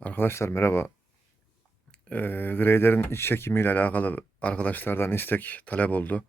Arkadaşlar merhaba. Ee, grader'in iç çekimiyle alakalı arkadaşlardan istek talep oldu.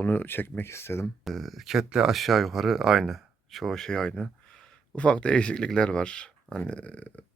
Onu çekmek istedim. Ee, Cat'le aşağı yukarı aynı. Çoğu şey aynı. Ufak değişiklikler var. Hani e,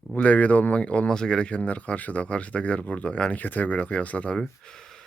bu levyede olma, olması gerekenler karşıda, karşıdakiler burada. Yani Cat'e göre kıyasla tabii.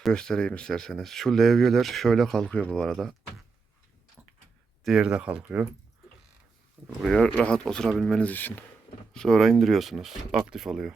Göstereyim isterseniz. Şu levyeler şöyle kalkıyor bu arada. Diğeri de kalkıyor. Buraya rahat oturabilmeniz için. Sonra indiriyorsunuz. Aktif oluyor.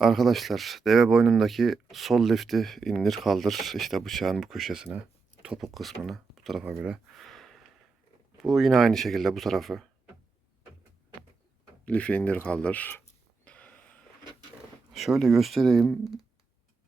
Arkadaşlar deve boynundaki sol lifti indir kaldır. İşte bıçağın bu köşesine. Topuk kısmını bu tarafa göre. Bu yine aynı şekilde bu tarafı. Lifi indir kaldır. Şöyle göstereyim.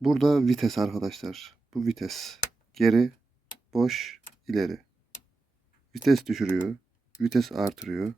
Burada vites arkadaşlar. Bu vites. Geri, boş, ileri. Vites düşürüyor. Vites artırıyor.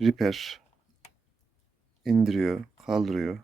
Repair indiriyor, kaldırıyor.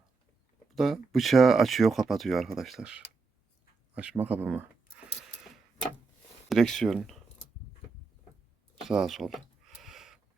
Bu da bıçağı açıyor, kapatıyor arkadaşlar. Açma kapama. Direksiyon. Sağ sol.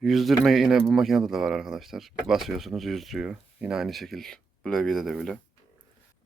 Yüzdürme yine bu makinede de var arkadaşlar. Basıyorsunuz yüzdürüyor. Yine aynı şekil. Bu levyede de öyle.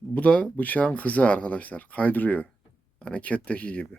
Bu da bıçağın kızı arkadaşlar. Kaydırıyor. Hani ketteki gibi.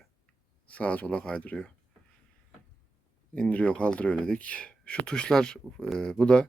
Sağa sola kaydırıyor. İndiriyor kaldırıyor dedik. Şu tuşlar e, bu da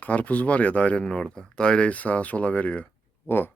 karpuz var ya dairenin orada. Daireyi sağa sola veriyor. O.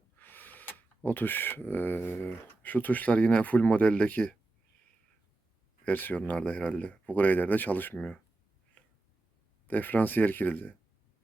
O tuş. e, şu tuşlar yine full modeldeki versiyonlarda herhalde. Bu grader'de çalışmıyor. Diferansiyel kilidi.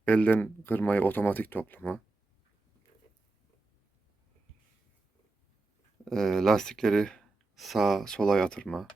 Elden kırmayı otomatik toplama. E, lastikleri sağa sola yatırma.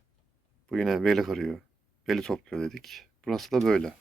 Bu yine beli kırıyor. Beli topluyor dedik. Burası da böyle.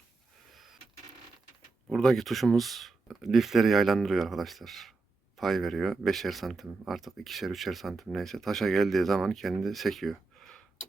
Buradaki tuşumuz lifleri yaylandırıyor arkadaşlar. Pay veriyor. 5'er santim artık 2'şer 3'er santim neyse. Taşa geldiği zaman kendi sekiyor.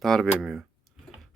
Darbe yemiyor.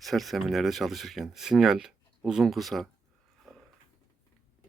Sert zeminlerde çalışırken. Sinyal uzun kısa.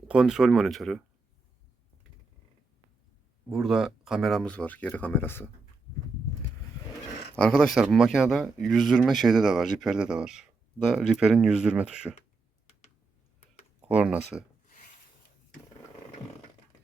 Kontrol monitörü. Burada kameramız var. Geri kamerası. Arkadaşlar bu makinede yüzdürme şeyde de var. Repair'de de var. Da Repair'in yüzdürme tuşu. Kornası.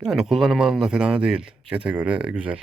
Yani kullanım alanında falan değil. Kete göre güzel.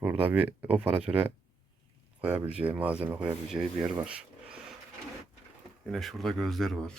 Burada bir operatöre koyabileceği, malzeme koyabileceği bir yer var. Yine şurada gözler var.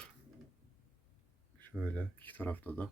Şöyle iki tarafta da.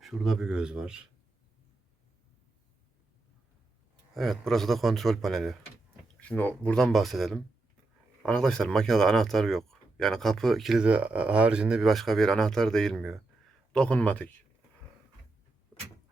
Şurada bir göz var. Evet burası da kontrol paneli. Şimdi buradan bahsedelim. Arkadaşlar makinede anahtar yok. Yani kapı kilidi haricinde bir başka bir anahtar değilmiyor. Dokunmatik.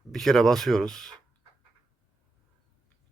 Bir kere basıyoruz.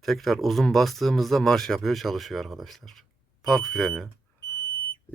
Tekrar uzun bastığımızda marş yapıyor, çalışıyor arkadaşlar. Park freni.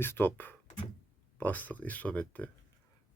Stop. Bastık, stop etti.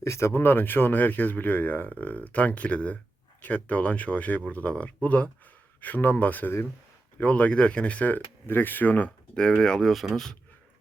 İşte bunların çoğunu herkes biliyor ya. Ee, Tank kilidi. Cat'te olan çoğu şey burada da var. Bu da şundan bahsedeyim. Yolda giderken işte direksiyonu devreye alıyorsanız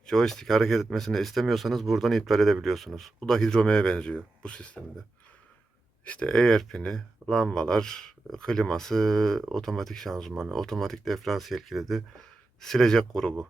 joystick hareket etmesini istemiyorsanız buradan iptal edebiliyorsunuz. Bu da hidromeye benziyor bu sistemde. İşte eğer pini, lambalar, kliması, otomatik şanzımanı, otomatik diferansiyel kilidi, silecek grubu.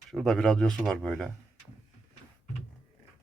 Şurada bir radyosu var böyle.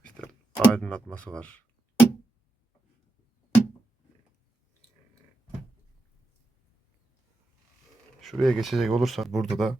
İşte aydınlatması var. Şuraya geçecek olursak burada da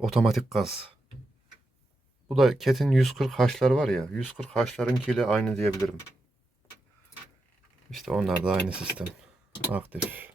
otomatik gaz. Bu da Cat'in 140 H'lar var ya. 140 H'larınkiyle aynı diyebilirim. İşte onlar da aynı sistem. Aktif.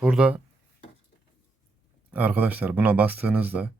Burada arkadaşlar buna bastığınızda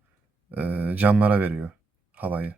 e, camlara veriyor havayı.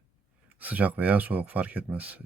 Sıcak veya soğuk fark etmez.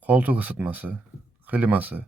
Koltuk ısıtması, kliması.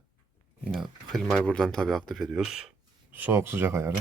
Yine klimayı buradan tabii aktif ediyoruz. Soğuk sıcak ayarı.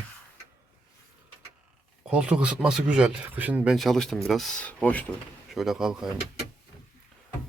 Koltuk ısıtması güzel. Kışın ben çalıştım biraz. Hoştu. Şöyle kalkayım.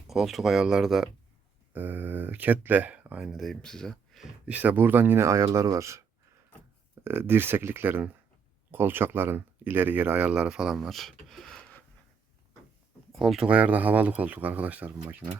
Koltuk ayarları da e, ketle aynı diyeyim size. İşte buradan yine ayarları var. E, dirsekliklerin, kolçakların ileri geri ayarları falan var. Koltuk ayarda havalı koltuk arkadaşlar bu makine.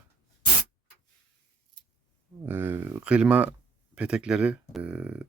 E, klima Petekleri e,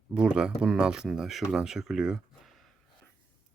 burada. Bunun altında. Şuradan sökülüyor.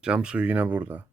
Cam suyu yine burada.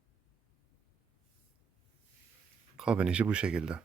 Kabin işi bu şekilde.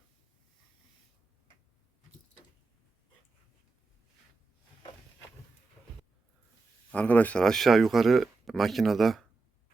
Arkadaşlar aşağı yukarı makinede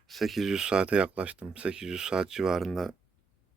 800 saate yaklaştım. 800 saat civarında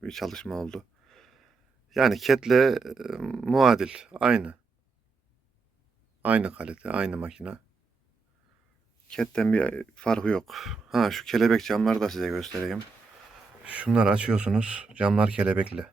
bir çalışma oldu. Yani ketle e, muadil. Aynı. Aynı kalite, aynı makine. Ketten bir farkı yok. Ha şu kelebek camları da size göstereyim. Şunları açıyorsunuz. Camlar kelebekli.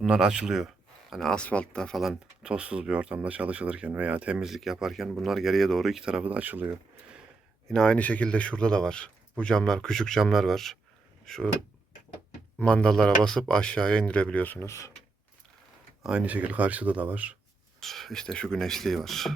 Bunlar açılıyor. Hani asfaltta falan tozsuz bir ortamda çalışılırken veya temizlik yaparken bunlar geriye doğru iki tarafı da açılıyor. Yine aynı şekilde şurada da var. Bu camlar, küçük camlar var. Şu mandallara basıp aşağıya indirebiliyorsunuz. Aynı şekilde karşıda da var. İşte şu güneşliği var.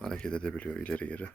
Hareket edebiliyor ileri geri.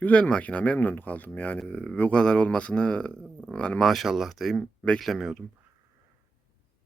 Güzel makine, memnun kaldım yani. Bu kadar olmasını hani maşallah diyeyim beklemiyordum.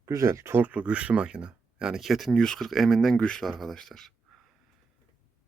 Güzel, torklu, güçlü makine. Yani Ket'in 140 M'den güçlü arkadaşlar.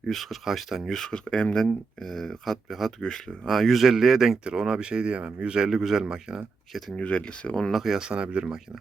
140 H'tan 140 M'den e, kat be kat güçlü. Ha 150'ye denktir. Ona bir şey diyemem. 150 güzel makine. Ket'in 150'si. Onunla kıyaslanabilir makine.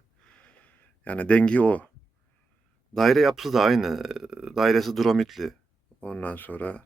Yani dengi o. Daire yapısı da aynı. Dairesi dromitli. Ondan sonra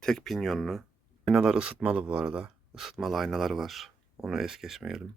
tek pinyonlu. Aynalar ısıtmalı bu arada. Isıtmalı aynalar var. Onu es geçmeyelim.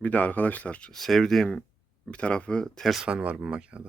Bir de arkadaşlar sevdiğim bir tarafı ters fan var bu makinede.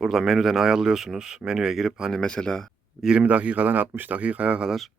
Burada menüden ayarlıyorsunuz. Menüye girip hani mesela 20 dakikadan 60 dakikaya kadar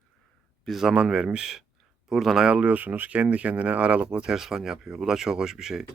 bir zaman vermiş. Buradan ayarlıyorsunuz. Kendi kendine aralıklı ters fan yapıyor. Bu da çok hoş bir şey.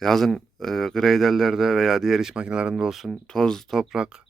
Yazın e, graderlerde veya diğer iş makinelerinde olsun toz, toprak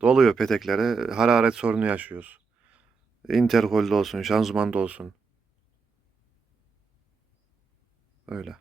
doluyor peteklere. Hararet sorunu yaşıyoruz. Interkolde olsun, şanzımanda olsun. Öyle.